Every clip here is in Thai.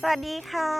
สวัสดีค่ะ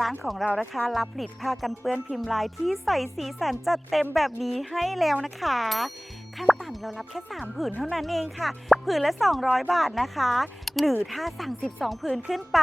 ร้านของเรานะคะรับผลิตผ้ากันเปื้อนพิมพ์ลายที่ใส่สีสันจัดเต็มแบบนี้ให้แล้วนะคะ ขั้นต่ำเรารับแค่ 3 ผืนเท่านั้นเองค่ะ ผืนละ 200 บาทนะคะ หรือถ้าสั่ง 12 ผืนขึ้นไป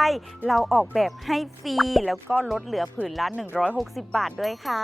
เราออกแบบให้ฟรีแล้วก็ลดเหลือผืนละ 160 บาทด้วยค่ะ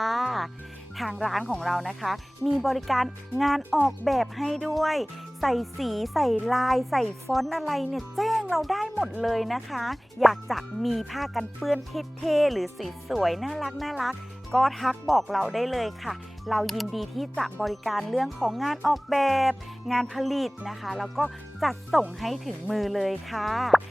ทางร้านของเรานะคะ มีบริการงานออกแบบให้ด้วย ใส่สีใส่ลาย ใส่ฟอนต์อะไรเนี่ยแจ้งเราได้หมดเลยนะคะ อยากจะมีผ้ากันเปื้อนเท่ๆหรือสวยๆน่ารักน่ารักก็ทักบอกเราได้เลยค่ะ เรายินดีที่จะบริการเรื่องของงานออกแบบ งานผลิตนะคะ แล้วก็จัดส่งให้ถึงมือเลยค่ะ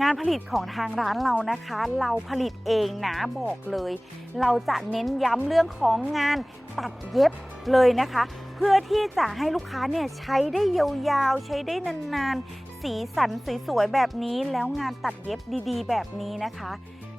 งานผลิตของทางร้านเรานะคะ เราผลิตเองนะบอกเลย เราจะเน้นย้ำเรื่องของงานตัดเย็บเลยนะคะ เพื่อที่จะให้ลูกค้าเนี่ยใช้ได้ยาวๆ ใช้ได้นานๆ สีสันสวยๆแบบนี้แล้วงานตัดเย็บดีๆ แบบนี้นะคะ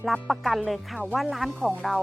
รับประกันเลยค่ะว่าร้านของเรา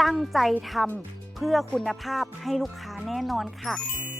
ตั้งใจทำเพื่อคุณภาพให้ลูกค้าแน่นอนค่ะ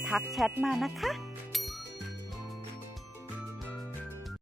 ทักแชทมานะคะ